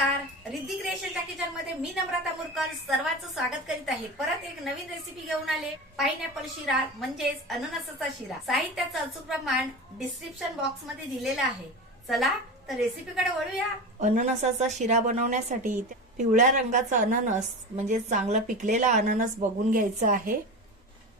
रिद्धी क्रिएशनच्या किचनमध्ये मी नम्रता मुरकर सर्वांचं स्वागत करीत आहे. परत एक नवीन रेसिपी घेऊन आले. पाइनॅपल शिरा म्हणजेच अननसाचा शिरा. साहित्याचं अचूक प्रमाण डिस्क्रिप्शन बॉक्समध्ये दिलेलं आहे. चला तर रेसिपीकडे वळूया. अननसाचा शिरा बनवण्यासाठी पिवळ्या रंगाचा अननस म्हणजे चांगला पिकलेला अननस बघून घ्यायचा आहे.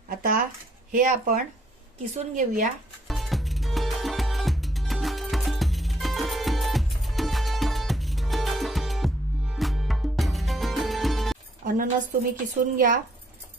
आता हे आपण किसून घेऊया. अननस तुम्ही किसून घ्या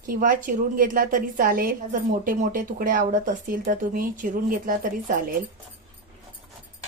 किंवा चिरून घेतला तरी चालेल. जर मोठे मोठे तुकडे आवडत असतील तर तुम्ही चिरून घेतला तरी चालेल.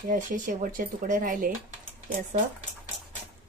हे असे शेवटचे तुकडे राहिले. हे असं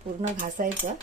पूर्ण घासायचं.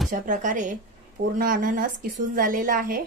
अशा प्रकारे पूर्ण अननस किसून झालेला आहे.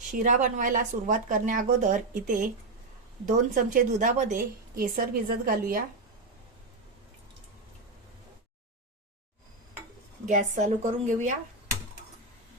शिरा बनवायला सुरुवात करण्या अगोदर इथे दोन चमचे दुधामध्ये केसर भिजत घालूया. गॅस चालू करून घेऊया.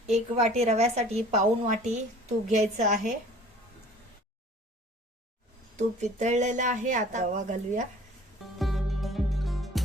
एक वाटी रव्यासाठी पाऊन वाटी तूप घ्यायचं आहे. तूप वितळलेलं आहे आता रवा घालूया.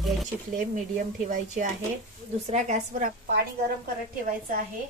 गॅसची फ्लेम मीडियम ठेवायची आहे. दुसऱ्या गॅसवर पाणी गरम करत ठेवायचं आहे.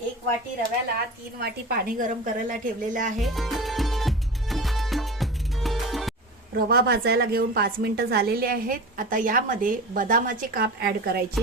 एक वाटी रव्याला तीन वाटी पाणी गरम करायला ठेवलेलं आहे. रवा भाजायला घेऊन पाच मिनिटं झालेले आहेत. आता यामध्ये बदामाचे काप ॲड करायचे.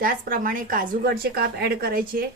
त्याचप्रमाणे काजूगडचे काप ॲड करायचे.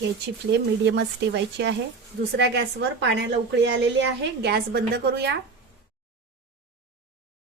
गॅसची फ्लेम मिडियमच ठेवायची आहे. दुसऱ्या गॅसवर पाण्याला उकळी आलेली आहे. गॅस बंद करूया.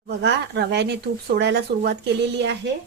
बघा रव्याने तूप सोडायला सुरुवात केलेली आहे.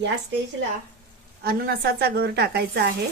या स्टेजला अननसाचा गर टाकायचा आहे.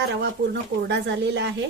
आता रवा पूर्ण कोरडा झालेला आहे.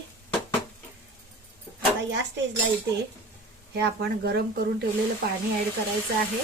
आता या स्टेजला इथे हे आपण गरम करून ठेवलेलं पाणी ऍड करायचं आहे.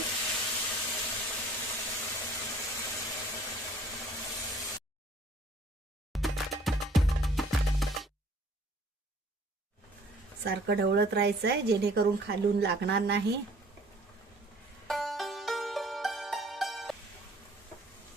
सारखं ढवळत राहायचं आहे जेणेकरून खालून लागणार नाही.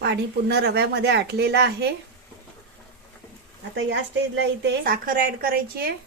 पाणी पुन्हा रव्यामध्ये आटलेलं आहे. आता या स्टेजला इथे साखर ऍड करायची आहे.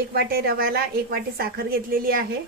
एक वाटी रव्याला एक वाटी साखर घेतलेली आहे.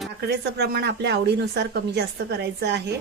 साखरेचं प्रमाण आपल्या आवडीनुसार कमी जास्त करायचं आहे.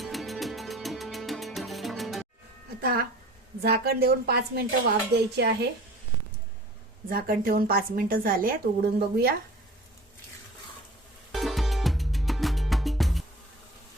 आता झाकण देऊन पाच मिनिटं वाफ द्यायची आहे. झाकण ठेवून पाच मिनिटं झाले उघडून बघूया.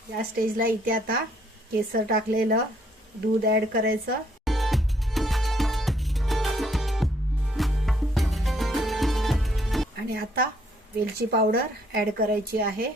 या स्टेजला इथे आता केसर टाकलेलं दूध ऍड करायचं. आणि आता वेलची पावडर ऍड करायची आहे.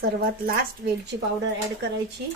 सर्वात लास्ट वेलची पावडर ऍड करायची.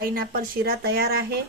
पाइनॅपल शिरा तयार आहे.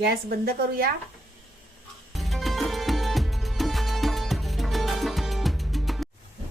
गॅस बंद करूया.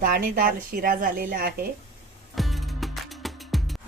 दाणेदार शिरा झालेला आहे.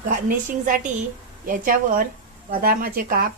गार्निशिंगसाठी याच्यावर बदामाचे काप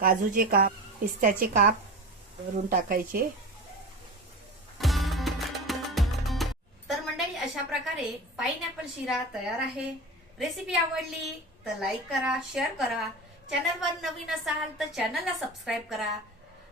काजूचे काप पिस्त्याचे काप वरून टाकायचे. तर मंडळी अशा प्रकारे पाइनॅपल शिरा तयार आहे. रेसिपी आवडली तर लाईक करा शेअर करा. चॅनलवर नवीन असाल तर चॅनलला सबस्क्राईब करा.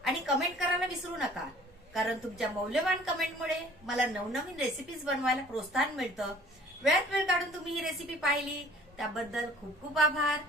आणि कमेंट करायला विसरू नका कारण तुमच्या मौल्यवान कमेंटमुळे मला नवनवीन रेसिपीज बनवायला प्रोत्साहन मिळतं. वेळात वेळ काढून तुम्ही ही रेसिपी पाहिली त्याबद्दल खूप खूप आभार.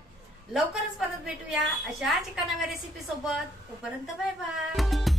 लवकरच परत भेटूया अशाच एका नव्या रेसिपी सोबत. तोपर्यंत बाय बाय